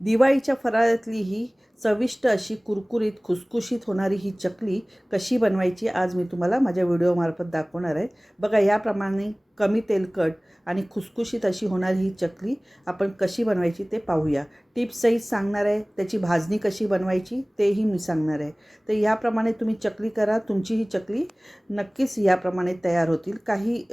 दिवाळीच्या फराळातली ही चविष्ट अशी कुरकुरीत खुसखुशीत होणारी ही चकली कशी बनवायची आज मी तुम्हाला माझ्या व्हिडिओमार्फत दाखवणार आहे. बघा याप्रमाणे कमी तेलकट आणि खुसखुशीत अशी होणारी ही चकली आपण कशी बनवायची ते पाहूया. टिप्सही सांगणार आहे त्याची भाजणी कशी बनवायची तेही मी सांगणार आहे. तर याप्रमाणे तुम्ही चकली करा तुमची ही चकली नक्कीच याप्रमाणे तयार होतील. काही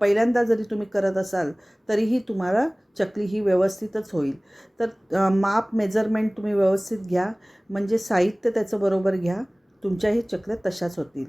पहिल्यांदा जरी तुम्ही करत असाल तरीही तुम्हाला चकली ही व्यवस्थितच होईल. तर माप मेजरमेंट तुम्ही व्यवस्थित घ्या. म्हणजे साहित्य त्याचं बरोबर घ्या तुमच्याही चक्र तशाच होतील.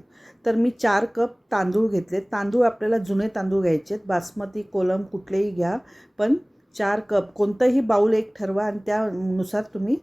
तर मी चार कप तांदूळ घेतले. तांदूळ आपल्याला जुने तांदूळ घ्यायचे आहेत. बासमती कोलम कुठलेही घ्या पण चार कप. कोणतंही बाऊल एक ठरवा आणि त्यानुसार तुम्ही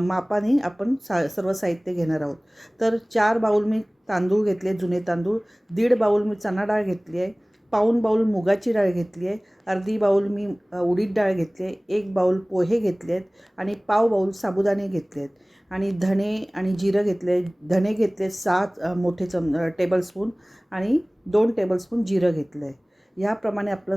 मापाने आपण सा सर्व साहित्य घेणार आहोत. तर चार बाऊल मी तांदूळ घेतले जुने तांदूळ. दीड बाऊल मी चणा डाळ घेतली आहे. पाऊण बाऊल मुगाची डाळ घेतली आहे अर्धी बाऊल मी उडीद डाळ घेतली आहे एक बाऊल पोहे घेतले आहेत आणि पाव बाऊल साबुदाणे घेतले आहेत. आणि धणे आणि जिरं घेतले धणे घेतले सात मोठे चम टेबलस्पून आणि दोन टेबलस्पून जिरं घेतलं आहे याप्रमाणे आपलं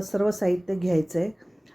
सर्व साहित्य घ्यायचं आहे.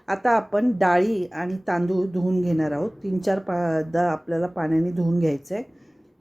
आता आपण डाळी आणि तांदूळ धुवून घेणार आहोत. तीन चार पादा आपल्याला पाण्याने धुवून घ्यायचं आहे.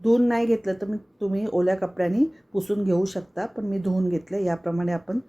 धुवून नाही घेतलं तर मी तुम्ही ओल्या कपड्याने पुसून घेऊ शकता पण मी धुवून घेतलं याप्रमाणे आपण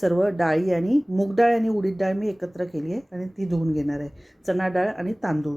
सर्व डाळी आणि मूग डाळ आणि उडीद डाळ मी एकत्र केली आहे आणि ती धुवून घेणार आहे. चणा डाळ आणि तांदूळ.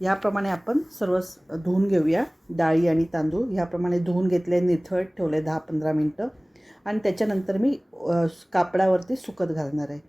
याप्रमाणे आपण सर्व धुवून घेऊया. डाळी आणि तांदूळ ह्याप्रमाणे धुवून घेतले निथळ ठेवले दहा पंधरा मिनटं. आणि त्याच्यानंतर मी कापडावरती सुकत घालणार आहे.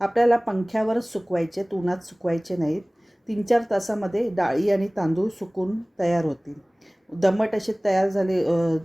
आपल्याला पंख्यावरच सुकवायचे आहेत, उन्हात सुकवायचे नाहीत. तीन चार तासामध्ये डाळी आणि तांदूळ सुकून तयार होतील. दमट असे तयार झाले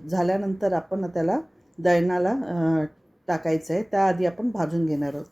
झाल्यानंतर आपण त्याला दळणाला टाकायचं आहे त्याआधी आपण भाजून घेणार आहोत.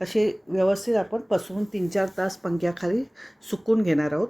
असे व्यवस्थित आपण पसरून तीन चार तास पंख्याखाली सुकून घेणार आहोत.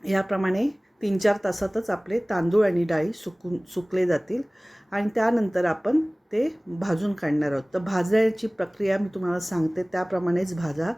याप्रमाणे तीन चार तासातच आपले तांदूळ आणि डाळी सुकून सुकले जातील आणि त्यानंतर आपण ते भाजून काढणार आहोत. तर भाजायची प्रक्रिया मी तुम्हाला सांगते त्याप्रमाणेच भाजा.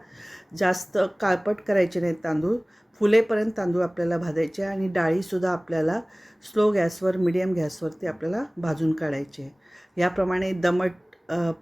जास्त काळपट करायचे नाहीत तांदूळ. फुलेपर्यंत तांदूळ आपल्याला भाजायचे आणि डाळीसुद्धा आपल्याला स्लो गॅसवर मिडियम गॅसवरती आपल्याला भाजून काढायचे याप्रमाणे दमट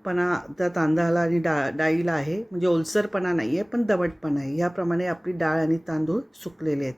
पणा त्या तांदळाला आणि डा डाळीला आहे. म्हणजे ओलसरपणा नाही आहे पण दमटपणा आहे. याप्रमाणे आपली डाळ आणि तांदूळ सुकलेले आहेत.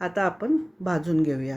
आता आपण भाजून घेऊया.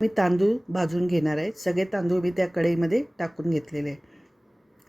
मी तांदूळ भाजून घेणार आहे. सगळे तांदूळ मी त्या कढईमध्ये टाकून घेतलेले आहे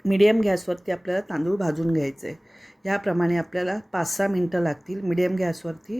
मीडियम गॅसवरती आपल्याला तांदूळ भाजून घ्यायचे ह्याप्रमाणे याप्रमाणे आपल्याला पाच सहा मिनटं लागतील. मीडियम गॅसवरती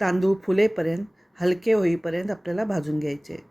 तांदूळ फुलेपर्यंत हलके होईपर्यंत आपल्याला भाजून घ्यायचे आहे.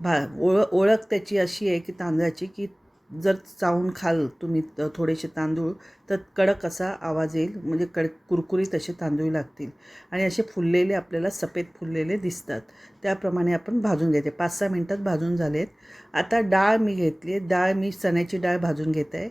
भा ओळ ओळख त्याची अशी आहे की तांदळाची की जर चावून खाल तुम्ही थोडेसे तांदूळ तर कडक असा आवाज येईल म्हणजे कड कुरकुरीत असे तांदूळ लागतील. आणि असे फुललेले आपल्याला सफेद फुललेले दिसतात. त्याप्रमाणे आपण भाजून घ्यायचे पाच सहा मिनटात भाजून झालेत. आता डाळ मी घेतली आहे. डाळ मी चण्याची डाळ भाजून घेत आहे.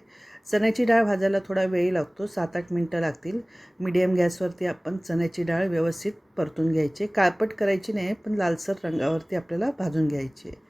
चण्याची डाळ भाजायला थोडा वेळ लागतो सात आठ मिनटं लागतील. मीडियम गॅसवरती आपण चण्याची डाळ व्यवस्थित परतून घ्यायची. काळपट करायची नाही पण लालसर रंगावरती आपल्याला भाजून घ्यायची. आहे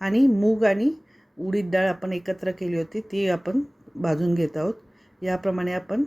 आणि मूग आणि उडीद डाळ आपण एकत्र केली होती ती आपण भाजून घेत आहोत. याप्रमाणे आपण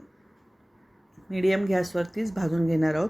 मीडियम गॅसवरतीच भाजून घेणार आहोत.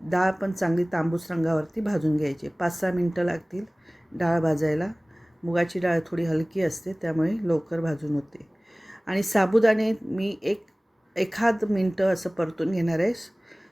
डाळ पण चांगली तांबूस रंगावरती भाजून घ्यायची. पाच सहा मिनटं लागतील डाळ भाजायला. मुगाची डाळ थोडी हलकी असते त्यामुळे लवकर भाजून होते. आणि साबुदाणे मी एक एखाद मिनटं असं परतून घेणार आहे.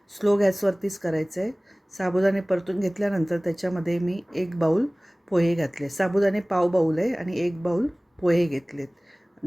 स्लो गॅसवरतीच करायचं आहे. साबुदाणे परतून घेतल्यानंतर त्याच्यामध्ये मी एक बाऊल पोहे घातले. साबुदाणे पाव बाऊल आहे आणि एक बाऊल पोहे घेतलेत.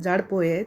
जाड पोहे आहेत.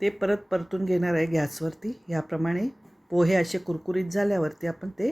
ते परत परतून घेणार आहे गॅसवरती. याप्रमाणे पोहे असे कुरकुरीत झाल्यावरती आपण ते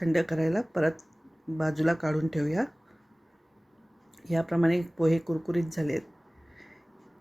थंड करायला परत बाजूला काढून ठेवूया. याप्रमाणे पोहे कुरकुरीत झालेत.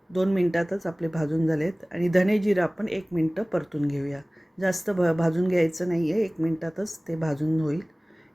दोन मिनटातच आपले भाजून झालेत. आणि धने जिरं आपण एक मिनटं परतून घेऊया. जास्त भ भाजून घ्यायचं नाही आहे एक मिनटातच ते भाजून होईल.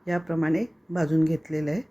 याप्रमाणे भाजून घेतलेलं आहे.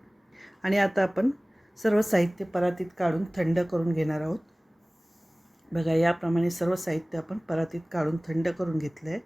आणि आता आपण सर्व साहित्य परातीत काढून थंड करून घेणार आहोत. बघा याप्रमाणे सर्व साहित्य आपण परातीत काढून थंड करून घेतलं आहे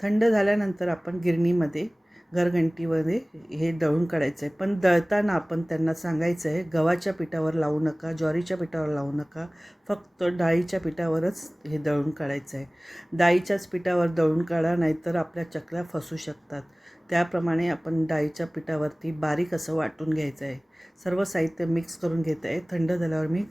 थंड झाल्यानंतर आपण गिरणीमध्ये घरघंटीमध्ये हे दळून काढायचं आहे. पण दळताना आपण त्यांना सांगायचं आहे गव्हाच्या पिठावर लावू नका ज्वारीच्या पिठावर लावू नका. फक्त डाळीच्या पिठावरच हे दळून काढायचं आहे. डाळीच्याच पिठावर दळून काढा नाहीतर आपल्या चकल्या फसू शकतात. त्याप्रमाणे आपण डाळीच्या पिठावरती बारीक असं वाटून घ्यायचं आहे. सर्व साहित्य मिक्स करून घेत आहे. थंड झाल्यावर मी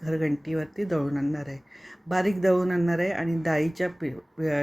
घरघंटीवरती दळून आणणार आहे. बारीक दळून आणणार आहे आणि डाळीच्या पि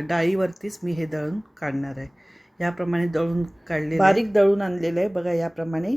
डाळीवरतीच मी हे दळून काढणार आहे. याप्रमाणे दळून काढले बारीक दळून आणलेलं आहे. बघा याप्रमाणे.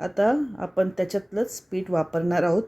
आता आपण त्याच्यातलंच पीठ वापरणार आहोत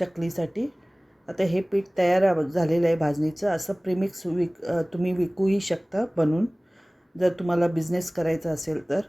चकलीसाठी. आता हे पीठ तयार झालेलं आहे भाजणीचं. असं प्रिमिक्स विक तुम्ही विकूही शकता बनवून जर तुम्हाला बिझनेस करायचा असेल तर.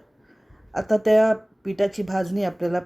आता त्या पिठाची भाजणी आपल्याला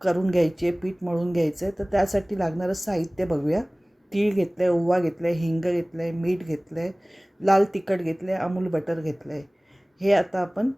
करून घ्यायची आहे पीठ मळून घ्यायचं आहे. तर त्यासाठी लागणारं साहित्य बघूया. तीळ घेतलं आहे ओवा घेतलं आहे हिंग घेतलं आहे मीठ घेतलं आहे लाल तिखट घेतलं आहे अमूल बटर घेतलं आहे हे आता आपण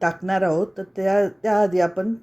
टाकणार आहोत. तर त्या त्याआधी आपण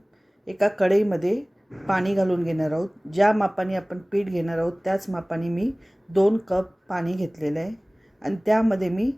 एका कढईमध्ये पाणी घालून घेणार आहोत. ज्या मापाने आपण पीठ घेणार आहोत त्याच मापाने मी दोन कप पाणी घेतलेलं आहे. आणि त्यामध्ये मी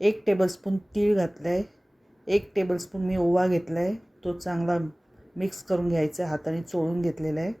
एक टेबलस्पून तीळ घातलं आहे एक टेबलस्पून मी ओवा घेतला आहे तो चांगला मिक्स करून घ्यायचा आहे हाताने चोळून घेतलेला आहे.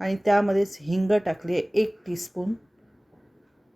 आणि त्यामध्येच हिंग टाकली आहे एक टीस्पून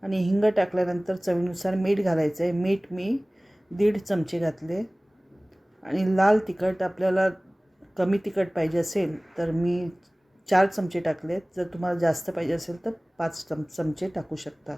आणि हिंग टाकल्यानंतर चवीनुसार मीठ घालायचं आहे मीठ मी दीड चमचे घातले. आणि लाल तिखट आपल्याला कमी तिखट पाहिजे असेल तर मी चार चमचे टाकलेत. जर तुम्हाला जास्त पाहिजे असेल तर पाच चम चमचे टाकू शकता.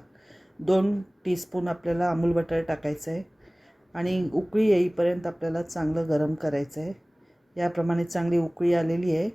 दोन टीस्पून आपल्याला अमूल बटर टाकायचं आहे आणि उकळी येईपर्यंत आपल्याला चांगलं गरम करायचं आहे याप्रमाणे चांगली उकळी आलेली आहे.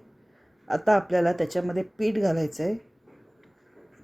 आता आपल्याला त्याच्यामध्ये पीठ घालायचं आहे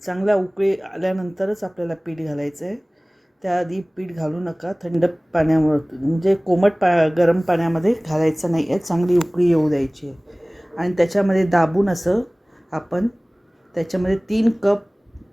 चांगल्या उकळी आल्यानंतरच आपल्याला पीठ घालायचं आहे त्याआधी पीठ घालू नका. थंड पाण्यावर म्हणजे कोमट पा गरम पाण्यामध्ये घालायचं नाही आहे चांगली उकळी येऊ द्यायची आहे. आणि त्याच्यामध्ये दाबून असं आपण त्याच्यामध्ये तीन कप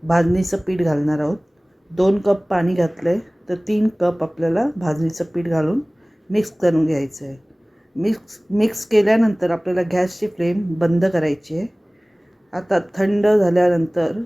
भाजणीचं पीठ घालणार आहोत. दोन कप पाणी घातलं आहे तर तीन कप आपल्याला भाजणीचं पीठ घालून मिक्स करून घ्यायचं आहे मिक्स मिक्स केल्यानंतर आपल्याला गॅसची फ्लेम बंद करायची आहे. आता थंड झाल्यानंतर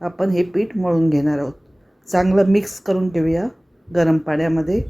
आपण हे पीठ मळून घेणार आहोत. चांगलं मिक्स करून ठेवूया गरम पाण्यामध्ये.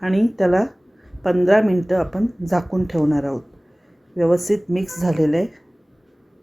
आणि त्याला पंधरा मिनटं आपण झाकून ठेवणार आहोत. व्यवस्थित मिक्स झालेलं आहे.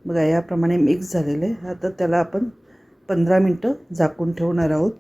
बघा याप्रमाणे मिक्स झालेलं आहे. आता त्याला आपण पंधरा मिनटं झाकून ठेवणार आहोत.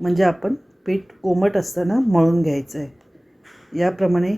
म्हणजे आपण पीठ कोमट असताना मळून घ्यायचं आहे. याप्रमाणे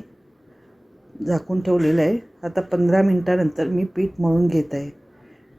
झाकून ठेवलेलं आहे. आता पंधरा मिनटानंतर मी पीठ मळून घेत आहे.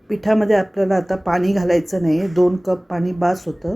पिठामध्ये आपल्याला आता पाणी घालायचं नाही आहे दोन कप पाणी बास होतं.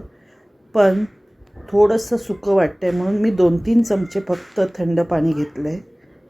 पण थोडंसं सुकं वाटतं आहे म्हणून मी दोन तीन चमचे फक्त थंड पाणी घेतलं आहे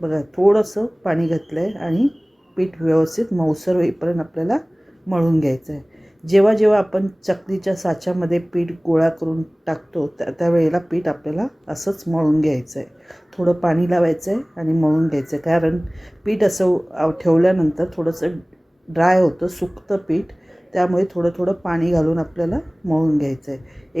बघा थोडंसं पाणी घातलं आहे आणि पीठ व्यवस्थित मऊसर होईपर्यंत आपल्याला मळून घ्यायचं आहे जेव्हा जेव्हा आपण चकलीच्या साच्यामध्ये पीठ गोळा करून टाकतो त्या त्यावेळेला पीठ आपल्याला असंच मळून घ्यायचं आहे थोडं पाणी लावायचं आहे आणि मळून घ्यायचं आहे कारण पीठ असं ठेवल्यानंतर थोडंसं ड्राय होतं सुकतं पीठ. त्यामुळे थोडं थोडं पाणी घालून आपल्याला मळून घ्यायचं आहे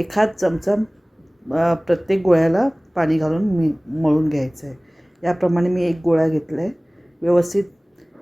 एखाद चमचा प्रत्येक गोळ्याला पाणी घालून मी मळून घ्यायचं आहे याप्रमाणे मी एक गोळा घेतला आहे व्यवस्थित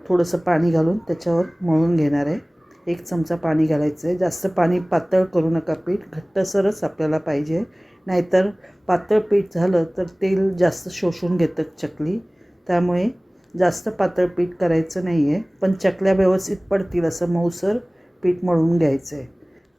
थोडंसं पाणी घालून त्याच्यावर मळून घेणार आहे. एक चमचा पाणी घालायचं आहे जास्त पाणी पातळ करू नका पीठ. घट्टसरच आपल्याला पाहिजे. नाहीतर पातळ पीठ झालं तर तेल जास्त शोषून घेतं चकली. त्यामुळे जास्त पातळ पीठ करायचं नाही आहे पण चकल्या व्यवस्थित पडतील असं मऊसर पीठ मळून घ्यायचं आहे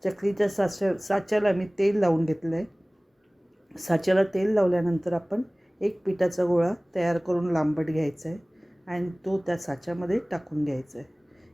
चकलीच्या साच्या साच्याला मी तेल लावून घेतलं आहे साच्याला तेल लावल्यानंतर आपण एक पिठाचा गोळा तयार करून लांबट घ्यायचा आहे आणि तो त्या साच्यामध्ये टाकून घ्यायचा आहे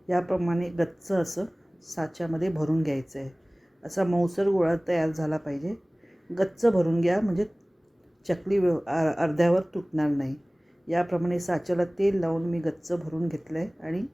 याप्रमाणे गच्च असं साच्यामध्ये भरून घ्यायचं आहे असा मऊसर गोळा तयार झाला पाहिजे. गच्च भरून घ्या म्हणजे चकली व्यव अर्ध्यावर तुटणार नाही. याप्रमाणे साच्याला तेल लावून मी गच्च भरून घेतलं आहे आणि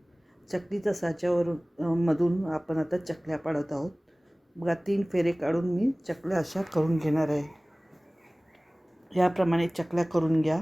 चकलीच्या साच्यावर मधून आपण आता चकल्या पाडत आहोत. बघा तीन फेरे काढून मी चकल्या अशा करून घेणार आहे. याप्रमाणे चकल्या करून घ्या.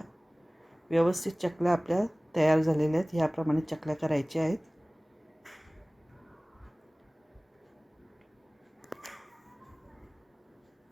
व्यवस्थित चकल्या आपल्या तयार झालेल्या आहेत. याप्रमाणे चकल्या करायच्या आहेत.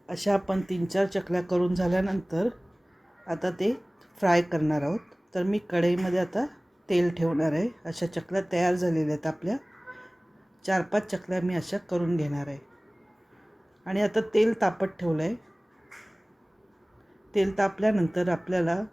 अशा आपण तीन चार चकल्या करून झाल्यानंतर आता ते फ्राय करणार आहोत. तर मी कढईमध्ये आता तेल ठेवणार आहे. अशा चकल्या तयार झालेल्या आहेत आपल्या. चार पाच चकल्या मी अशा करून घेणार आहे. आणि आता तेल तापत ठेवलं आहे तेल तापल्यानंतर आपल्याला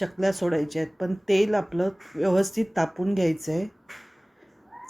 चकल्या सोडायच्या आहेत. पण तेल आपलं व्यवस्थित तापून घ्यायचं आहे.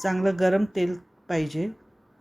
चांगलं गरम तेल पाहिजे.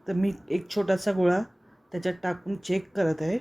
तर मी एक छोटासा गोळा त्याच्यात टाकून चेक करत आहे.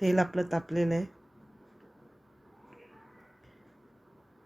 तेल आपलं तापलेलं आहे.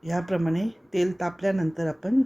ह्याप्रमाणे तेल तापल्यानंतर आपण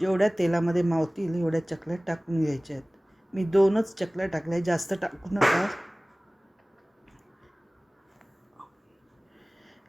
जेवढ्या तेलामध्ये मावतील एवढ्या चकल्या टाकून घ्यायच्या आहेत. मी दोनच चकल्या टाकल्या जास्त टाकू नका.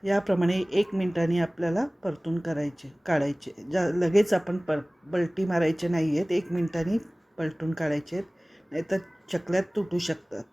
याप्रमाणे एक मिनिटाने आपल्याला परतून करायचे काढायचे. जा लगेच आपण पर पलटी मारायचे नाही आहेत एक मिनिटाने पलटून काढायचे आहेत. नाहीतर चकल्यात तुटू शकतात.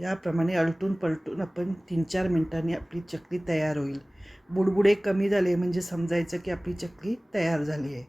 याप्रमाणे अलटून पलटून आपण तीन चार मिनिटांनी आपली चकली तयार होईल. बुडबुडे कमी झाले म्हणजे समजायचं की आपली चकली तयार झाली आहे.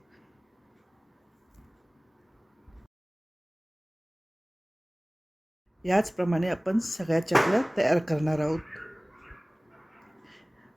याचप्रमाणे आपण सगळ्या चकल्या तयार करणार आहोत.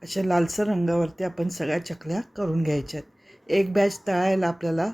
अशा लालसर रंगावरती आपण सगळ्या चकल्या करून घ्यायच्यात. एक बॅच तळायला आपल्याला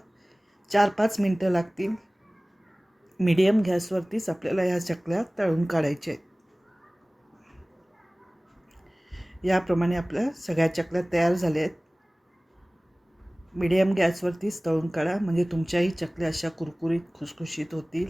चार पाच मिनटं लागतील. मीडियम गॅसवरतीच आपल्याला ह्या चकल्या तळून काढायच्या आहेत. याप्रमाणे आपल्या सगळ्या चकल्या तयार झाल्या आहेत. मिडियम गॅसवरतीच तळून काढा. म्हणजे तुमच्याही चकल्या अशा कुरकुरीत खुसखुशीत होतील.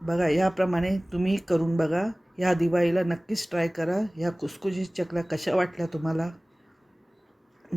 बघा याप्रमाणे तुम्ही करून बघा. ह्या दिवाळीला नक्कीच ट्राय करा. ह्या खुसखुशीत चकल्या कशा वाटल्या तुम्हाला?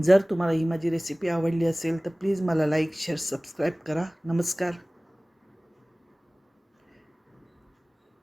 जर तुम्हाला ही माझी रेसिपी आवडली असेल तर प्लीज मला लाईक शेअर सबस्क्राईब करा. नमस्कार.